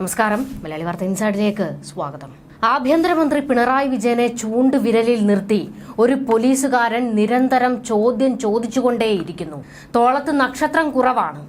നമസ്കാരം. മലയാളി വാർത്ത ഇൻസൈഡിലേക്ക് സ്വാഗതം. ആഭ്യന്തരമന്ത്രി പിണറായി വിജയനെ ചൂണ്ടുവിരലിൽ നിർത്തി ഒരു പോലീസുകാരൻ നിരന്തരം ചോദ്യം ചോദിച്ചുകൊണ്ടേയിരിക്കുന്നു. തോളത്ത് നക്ഷത്രം കുറവാണ്.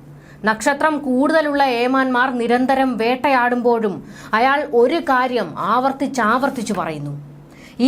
നക്ഷത്രം കൂടുതലുള്ള ഏമാന്മാർ നിരന്തരം വേട്ടയാടുമ്പോഴും അയാൾ ഒരു കാര്യം ആവർത്തിച്ചാവർത്തിച്ചു പറയുന്നു.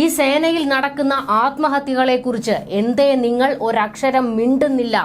ഈ സേനയിൽ നടക്കുന്ന ആത്മഹത്യകളെക്കുറിച്ച് എന്തേ നിങ്ങൾ ഒരക്ഷരം മിണ്ടുന്നില്ല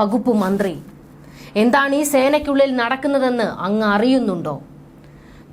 വകുപ്പ് മന്ത്രി? എന്താണ് ഈ സേനയ്ക്കുള്ളിൽ നടക്കുന്നതെന്ന് അങ്ങ് അറിയുന്നുണ്ടോ?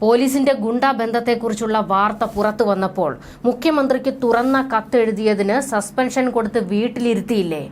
പോലീസിന്റെ ഗുണ്ടാ ബന്ധത്തെക്കുറിച്ചുള്ള വാർത്ത പുറത്തു വന്നപ്പോൾ മുഖ്യമന്ത്രിക്ക് തുറന്ന കത്തെഴുതിയതിന് സസ്പെൻഷൻ കൊടുത്ത് വീട്ടിലിരുത്തിയില്ലേ?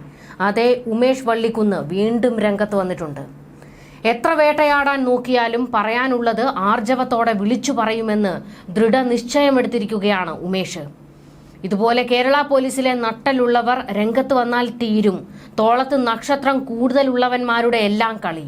അതേ ഉമേഷ് വള്ളിക്കുന്ന് വീണ്ടും രംഗത്ത് വന്നിട്ടുണ്ട്. എത്ര വേട്ടയാടാൻ നോക്കിയാലും പറയാനുള്ളത് ആർജവത്തോടെ വിളിച്ചു പറയുമെന്ന് ദൃഢനിശ്ചയമെടുത്തിരിക്കുകയാണ് ഉമേഷ്. ഇതുപോലെ കേരള പോലീസിലെ നട്ടലുള്ളവർ രംഗത്ത് വന്നാൽ തീരും. തോളത്ത് നക്ഷത്രം കൂടുതലുള്ളവന്മാരുടെ എല്ലാം കളി.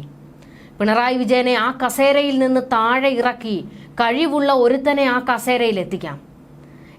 പിണറായി വിജയനെ ആ കസേരയിൽ നിന്ന് താഴെ ഇറക്കി കഴിവുള്ള ഒരുത്തനെ ആ കസേരയിൽ എത്തിക്കാം.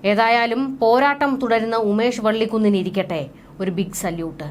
ഏതായാലും പോരാട്ടം തുടരുന്ന ഉമേഷ് വള്ളിക്കുന്നിനിരിക്കട്ടെ ഒരു ബിഗ് സല്യൂട്ട്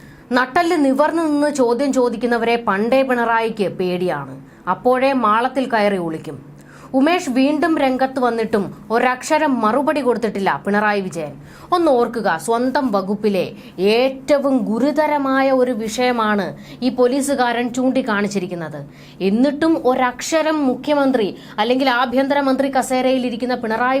നട്ടൽ നിവർന്നു നിന്ന് ചോദ്യം ചോദിക്കുന്നവരെ പണ്ടേ പിണറായിക്ക് പേടിയാണ്. അപ്പോഴേ മാളത്തിൽ കയറി ഒളിക്കും. ഉമേഷ് വീണ്ടും രംഗത്ത് വന്നിട്ടും ഒരക്ഷരം മറുപടി കൊടുത്തിട്ടില്ല പിണറായി വിജയൻ. ഒന്ന് ഓർക്കുക സ്വന്തം വകുപ്പിലെ ഏറ്റവും ഗുരുതരമായ ഒരു വിഷയമാണ് ഈ പോലീസുകാരൻ ചൂണ്ടിക്കാണിച്ചിരിക്കുന്നത്. എന്നിട്ടും ഒരക്ഷരം മുഖ്യമന്ത്രി അല്ലെങ്കിൽ ആഭ്യന്തരമന്ത്രി കസേരയിൽ ഇരിക്കുന്ന പിണറായി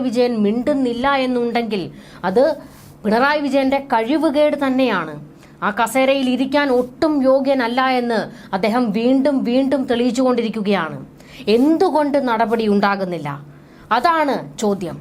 വിജയൻ മിണ്ടുന്നില്ല എന്നുണ്ടെങ്കിൽ അത് പിണറായി വിജയന്റെ കഴിവുകേട് തന്നെയാണ്. ആ കസേരയിൽ ഇരിക്കാൻ ഒട്ടും യോഗ്യനല്ല എന്ന് അദ്ദേഹം വീണ്ടും വീണ്ടും തെളിയിച്ചുകൊണ്ടിരിക്കുകയാണ്. എന്തുകൊണ്ട് നടപടി ഉണ്ടാകുന്നില്ല? അതാണ് ചോദ്യം.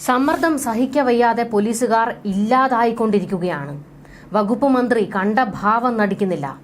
സമ്മർദ്ദം സഹിക്കവയ്യാതെ പോലീസുകാർ ഇല്ലാതായിക്കൊണ്ടിരിക്കുകയാണ്. വകുപ്പ് മന്ത്രി കണ്ട ഭാവം നടിക്കുന്നില്ല.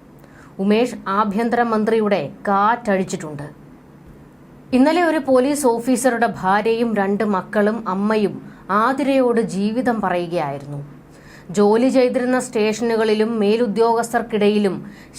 ഉമേഷ് ആഭ്യന്തരമന്ത്രിയുടെ കാറ്റഴിച്ചിട്ടുണ്ട്. ഇന്നലെ ഒരു പോലീസ് ഓഫീസറുടെ ഭാര്യയും രണ്ട് മക്കളും അമ്മയും ആതിരയോട് ജീവിതം പറയുകയായിരുന്നു. ജോലി ചെയ്തിരുന്ന സ്റ്റേഷനുകളിലും മേലുദ്യോഗസ്ഥർക്കിടയിലും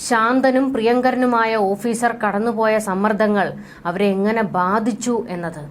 ശാന്തനും പ്രിയങ്കരനുമായ ഓഫീസർ കടന്നുപോയ സമ്മർദ്ദങ്ങൾ അവരെ എങ്ങനെ ബാധിച്ചു എന്നത്.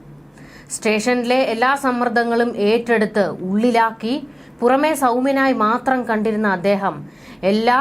സ്റ്റേഷനിലെ എല്ലാ സമ്മർദ്ദങ്ങളും ഏറ്റെടുത്ത് ഉള്ളിലാക്കി പുറമേ സൗമ്യനായി മാത്രം കണ്ടിരുന്ന അദ്ദേഹം എല്ലാ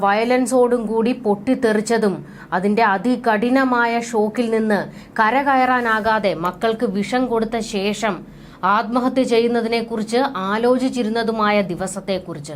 വയലൻസോടും കൂടി പൊട്ടിത്തെറിച്ചതും അതിന്റെ അതികഠിനമായ ഷോക്കിൽ നിന്ന് കരകയറാനാകാതെ മക്കൾക്ക് വിഷം കൊടുത്ത ശേഷം ആത്മഹത്യ ചെയ്യുന്നതിനെക്കുറിച്ച് ആലോചിച്ചിരുന്നതുമായ ദിവസത്തെക്കുറിച്ച്.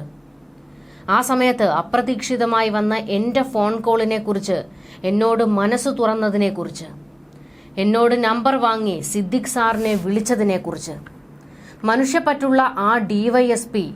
ആ സമയത്ത് അപ്രതീക്ഷിതമായി വന്ന എന്റെ ഫോൺ കോളിനെക്കുറിച്ച് എന്നോട് മനസ്സ് തുറന്നതിനെക്കുറിച്ച് എന്നോട് നമ്പർ വാങ്ങി സിദ്ദിഖ് സാറിനെ വിളിച്ചതിനെക്കുറിച്ച് മനുഷ്യപ്പറ്റുള്ള ആ ഡിവൈഎസ്പി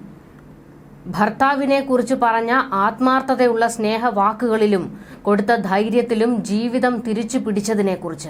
ഭർത്താവിനെക്കുറിച്ച് പറഞ്ഞ ആത്മാർത്ഥതയുള്ള സ്നേഹവാക്കുകളിലും കൊടുത്ത ധൈര്യത്തിലും ജീവിതം തിരിച്ചു പിടിച്ചതിനെക്കുറിച്ച്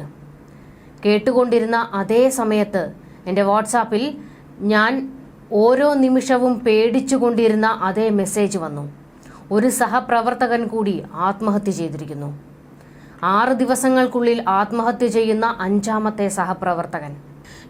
കേട്ടുകൊണ്ടിരുന്ന അതേ സമയത്ത് എന്റെ വാട്സാപ്പിൽ ഞാൻ ഓരോ നിമിഷവും പേടിച്ചുകൊണ്ടിരുന്ന അതേ മെസ്സേജ് വന്നു. ഒരു സഹപ്രവർത്തകൻ കൂടി ആത്മഹത്യ ചെയ്തിരിക്കുന്നു. ആറ് ദിവസങ്ങൾക്കുള്ളിൽ ആത്മഹത്യ ചെയ്യുന്ന അഞ്ചാമത്തെ സഹപ്രവർത്തകൻ.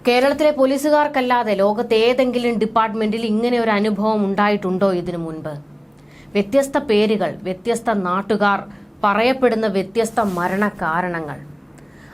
കേരളത്തിലെ പോലീസുകാർക്കല്ലാതെ ലോകത്തെ ഏതെങ്കിലും ഡിപ്പാർട്ട്മെന്റിൽ ഇങ്ങനെ ഒരു അനുഭവം ഉണ്ടായിട്ടുണ്ടോ ഇതിനു മുൻപ്? വ്യത്യസ്ത പേരുകൾ വ്യത്യസ്ത നാട്ടുകാർ പറയപ്പെടുന്ന വ്യത്യസ്ത മരണകാരണങ്ങൾ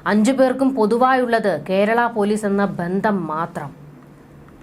അഞ്ചു പേർക്കും പൊതുവായുള്ളത് കേരള പോലീസ് എന്ന ബന്ധം മാത്രം.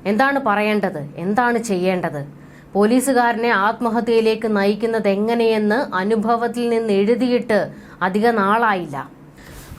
എന്താണ് പറയേണ്ടത്? എന്താണ് ചെയ്യേണ്ടത്? പോലീസുകാരനെ ആത്മഹത്യയിലേക്ക് നയിക്കുന്നത് എങ്ങനെയെന്ന് അനുഭവത്തിൽ നിന്ന് എഴുതിയിട്ട് അധിക നാളായില്ല.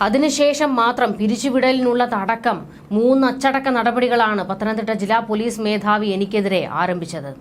അതിനുശേഷം മാത്രം പിരിച്ചുവിടലിനുള്ളതടക്കം മൂന്ന് അച്ചടക്ക നടപടികളാണ് പത്തനംതിട്ട ജില്ലാ പോലീസ് മേധാവി എനിക്കെതിരെ ആരംഭിച്ചത്.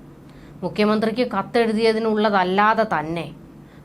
മുഖ്യമന്ത്രിക്ക് കത്തെഴുതിയതിനുള്ളതല്ലാതെ തന്നെ.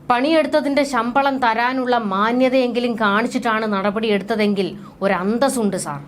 പണിയെടുത്തതിന്റെ ശമ്പളം തരാനുള്ള മാന്യതയെങ്കിലും കാണിച്ചിട്ടാണ് നടപടിയെടുത്തതെങ്കിൽ ഒരു അന്തസ്സുണ്ട് സാർ.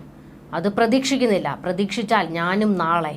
അത് പ്രതീക്ഷിക്കുന്നില്ല. പ്രതീക്ഷിച്ചാൽ ഞാനും നാളെ.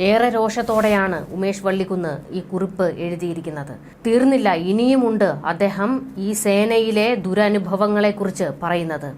ഏറെ രോഷത്തോടെയാണ് ഉമേഷ് വള്ളിക്കുന്ന് ഈ കുറിപ്പ് എഴുതിയിരിക്കുന്നത്. തീർന്നില്ല ഇനിയുമുണ്ട് അദ്ദേഹം ഈ സേനയിലെ ദുരനുഭവങ്ങളെക്കുറിച്ച് പറയുന്നത്.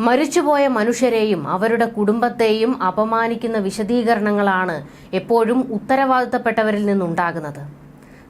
മരിച്ചുപോയ മനുഷ്യരെയും അവരുടെ കുടുംബത്തെയും അപമാനിക്കുന്ന വിശദീകരണങ്ങളാണ് എപ്പോഴും ഉത്തരവാദിത്തപ്പെട്ടവരിൽ നിന്നുണ്ടാകുന്നത്.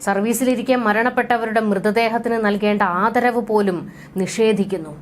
സർവീസിലിരിക്കെ മരണപ്പെട്ടവരുടെ മൃതദേഹത്തിന് നൽകേണ്ട ആദരവ് പോലും നിഷേധിക്കുന്നു.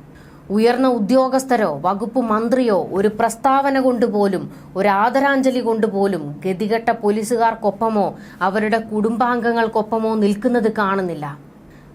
ഉയർന്ന ഉദ്യോഗസ്ഥരോ വകുപ്പ് മന്ത്രിയോ ഒരു പ്രസ്താവന കൊണ്ടുപോലും ഒരു ആദരാഞ്ജലി കൊണ്ടുപോലും ഗതികെട്ട പോലീസുകാർക്കൊപ്പമോ അവരുടെ കുടുംബാംഗങ്ങൾക്കൊപ്പമോ നിൽക്കുന്നത് കാണുന്നില്ല.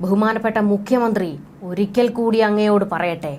ബഹുമാനപ്പെട്ട മുഖ്യമന്ത്രി ഒരിക്കൽ കൂടി അങ്ങയോട് പറയട്ടെ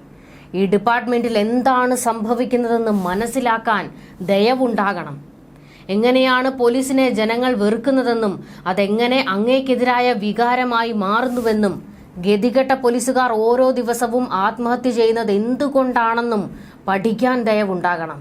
ഈ ഡിപ്പാർട്ട്മെന്റിൽ എന്താണ് സംഭവിക്കുന്നതെന്ന് മനസ്സിലാക്കാൻ ദയവുണ്ടാകണം. എങ്ങനെയാണ് പോലീസിനെ ജനങ്ങൾ വെറുക്കുന്നതെന്നും അതെങ്ങനെ അങ്ങേക്കെതിരായ വികാരമായി മാറുന്നുവെന്നും ഗതികെട്ട പോലീസുകാർ ഓരോ ദിവസവും ആത്മഹത്യ ചെയ്യുന്നത് എന്തുകൊണ്ടാണെന്നും പഠിക്കാൻ ദയവുണ്ടാകണം.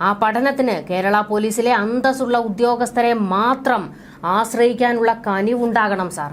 ആ പഠനത്തിന് കേരള പോലീസിലെ അന്തസ്സുള്ള ഉദ്യോഗസ്ഥരെ മാത്രം ആശ്രയിക്കാനുള്ള കനിവുണ്ടാകണം സാർ.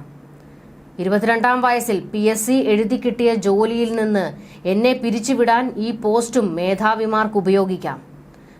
ഇരുപത്തിരണ്ടാം വയസ്സിൽ പി എസ് സി എഴുതി കിട്ടിയ ജോലിയിൽ നിന്ന് എന്നെ പിരിച്ചുവിടാൻ ഈ പോസ്റ്റും മേധാവിമാർക്ക് ഉപയോഗിക്കാം.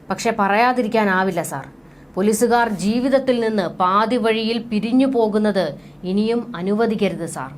പക്ഷെ പറയാതിരിക്കാനാവില്ല സാർ. പോലീസുകാർ ജീവിതത്തിൽ നിന്ന് പാതി വഴിയിൽ പിരിഞ്ഞു പോകുന്നത് ഇനിയും അനുവദിക്കരുത് സാർ.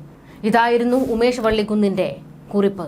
ഇതായിരുന്നു ഉമേഷ് വള്ളിക്കുന്നിന്റെ കുറിപ്പ്.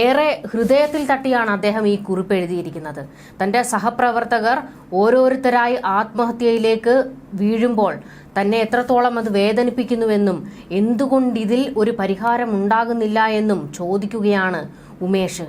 ഏറെ ഹൃദയത്തിൽ തട്ടിയാണ് അദ്ദേഹം ഈ കുറിപ്പ് എഴുതിയിരിക്കുന്നത്. തന്റെ സഹപ്രവർത്തകർ ഓരോരുത്തരായി ആത്മഹത്യയിലേക്ക് വീഴുമ്പോൾ തന്നെ എത്രത്തോളം അത് വേദനിപ്പിക്കുന്നുവെന്നും എന്തുകൊണ്ട് ഇതിൽ ഒരു പരിഹാരം ഉണ്ടാകുന്നില്ല എന്നും ചോദിക്കുകയാണ് ഉമേഷ്.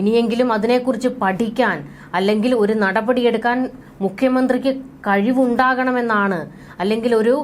ഇനിയെങ്കിലും അതിനെക്കുറിച്ച് പഠിക്കാൻ അല്ലെങ്കിൽ ഒരു നടപടിയെടുക്കാൻ മുഖ്യമന്ത്രിക്ക് കഴിവുണ്ടാകണമെന്നാണ് അല്ലെങ്കിൽ ഒരു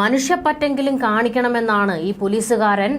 മനുഷ്യപ്പറ്റെങ്കിലും കാണിക്കണമെന്നാണ് ഈ പോലീസുകാരൻ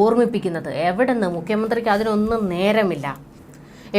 ഓർമ്മിപ്പിക്കുന്നത്. എവിടുന്ന് മുഖ്യമന്ത്രിക്ക് അതിനൊന്നും നേരമില്ല.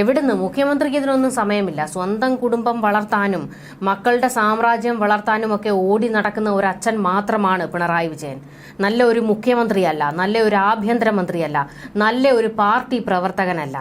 എവിടുന്ന് മുഖ്യമന്ത്രിക്ക് ഇതിനൊന്നും സമയമില്ല. സ്വന്തം കുടുംബം വളർത്താനും മക്കളുടെ സാമ്രാജ്യം വളർത്താനും ഒക്കെ ഓടി നടക്കുന്ന ഒരു അച്ഛൻ മാത്രമാണ് പിണറായി വിജയൻ. നല്ല ഒരു മുഖ്യമന്ത്രിയല്ല നല്ല ഒരു ആഭ്യന്തരമന്ത്രിയല്ല നല്ല ഒരു പാർട്ടി പ്രവർത്തകനല്ല.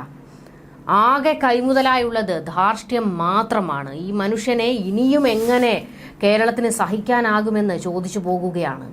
ആകെ കൈമുതലായുള്ളത് ധാർഷ്ട്യം മാത്രമാണ്. ഈ മനുഷ്യനെ ഇനിയും എങ്ങനെ കേരളത്തിന് സഹിക്കാനാകുമെന്ന് ചോദിച്ചു പോകുകയാണ്.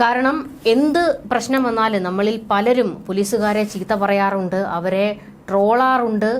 കാരണം എന്ത് പ്രശ്നം വന്നാലും നമ്മളിൽ പലരും പോലീസുകാരെ ചീത്ത പറയാറുണ്ട് അവരെ ട്രോളാറുണ്ട്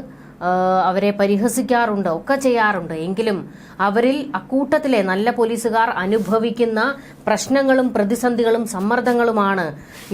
അവരെ പരിഹസിക്കാറുണ്ട് ഒക്കെ ചെയ്യാറുണ്ട്. എങ്കിലും അവരിൽ അക്കൂട്ടത്തിലെ നല്ല പോലീസുകാർ അനുഭവിക്കുന്ന പ്രശ്നങ്ങളും പ്രതിസന്ധികളും സമ്മർദ്ദങ്ങളുമാണ്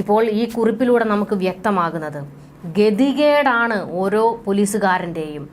ഇപ്പോൾ ഈ കുറിപ്പിലൂടെ നമുക്ക് വ്യക്തമാകുന്നത്. ഗതികേടാണ് ഓരോ പോലീസുകാരന്റെയും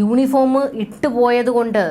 യൂണിഫോം ഇട്ടുപോയത് കൊണ്ട്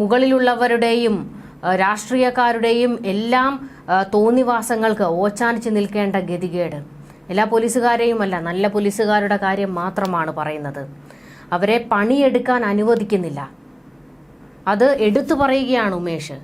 മുകളിലുള്ളവരുടെയും രാഷ്ട്രീയക്കാരുടെയും എല്ലാം തോന്നിവാസങ്ങൾക്ക് ഓച്ചാനിച്ച് നിൽക്കേണ്ട ഗതികേട്. എല്ലാ പോലീസുകാരെയും അല്ല നല്ല പോലീസുകാരുടെ കാര്യം മാത്രമാണ് പറയുന്നത്. അവരെ പണിയെടുക്കാൻ അനുവദിക്കുന്നില്ല. അത് എടുത്തു പറയുകയാണ് ഉമേഷ്.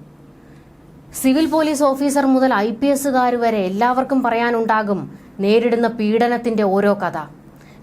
സിവിൽ പോലീസ് ഓഫീസർ മുതൽ ഐ പി എസുകാർ വരെ എല്ലാവർക്കും പറയാനുണ്ടാകും നേരിടുന്ന പീഡനത്തിന്റെ ഓരോ കഥ.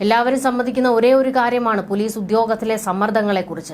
എല്ലാവരും സമ്മതിക്കുന്ന ഒരേ ഒരു കാര്യമാണ് പോലീസ് ഉദ്യോഗത്തിലെ സമ്മർദ്ദങ്ങളെക്കുറിച്ച്.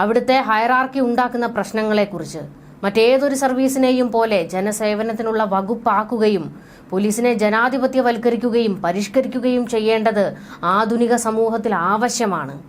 അവിടുത്തെ ഹയറാർക്കി ഉണ്ടാക്കുന്ന പ്രശ്നങ്ങളെക്കുറിച്ച്. മറ്റേതൊരു സർവീസിനെയും പോലെ ജനസേവനത്തിനുള്ള വകുപ്പാക്കുകയും പോലീസിനെ ജനാധിപത്യവൽക്കരിക്കുകയും പരിഷ്കരിക്കുകയും ചെയ്യേണ്ടത് ആധുനിക സമൂഹത്തിൽ ആവശ്യമാണ്.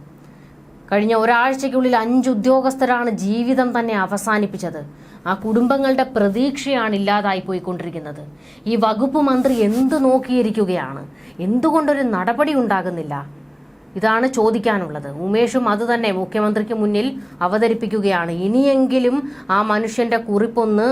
കഴിഞ്ഞ ഒരാഴ്ചയ്ക്കുള്ളിൽ അഞ്ച് ഉദ്യോഗസ്ഥരാണ് ജീവിതം തന്നെ അവസാനിപ്പിച്ചത്. ആ കുടുംബങ്ങളുടെ പ്രതീക്ഷയാണ് ഇല്ലാതായി പോയിക്കൊണ്ടിരിക്കുന്നത്. ഈ വകുപ്പ് മന്ത്രി എന്ത് നോക്കിയിരിക്കുകയാണ്? എന്തുകൊണ്ടൊരു നടപടി ഉണ്ടാകുന്നില്ല? ഇതാണ് ചോദിക്കാനുള്ളത്. ഉമേഷും അത് തന്നെ മുഖ്യമന്ത്രിക്ക് മുന്നിൽ അവതരിപ്പിക്കുകയാണ്. ഇനിയെങ്കിലും ആ മനുഷ്യന്റെ കുറിപ്പൊന്ന്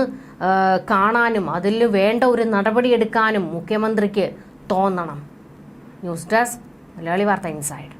കാണാനും അതിൽ വേണ്ട ഒരു നടപടി എടുക്കാനും മുഖ്യമന്ത്രിക്ക് തോന്നണം. ന്യൂസ് ഡെസ്ക് മലയാളി വാർത്ത ഇൻസൈഡ്.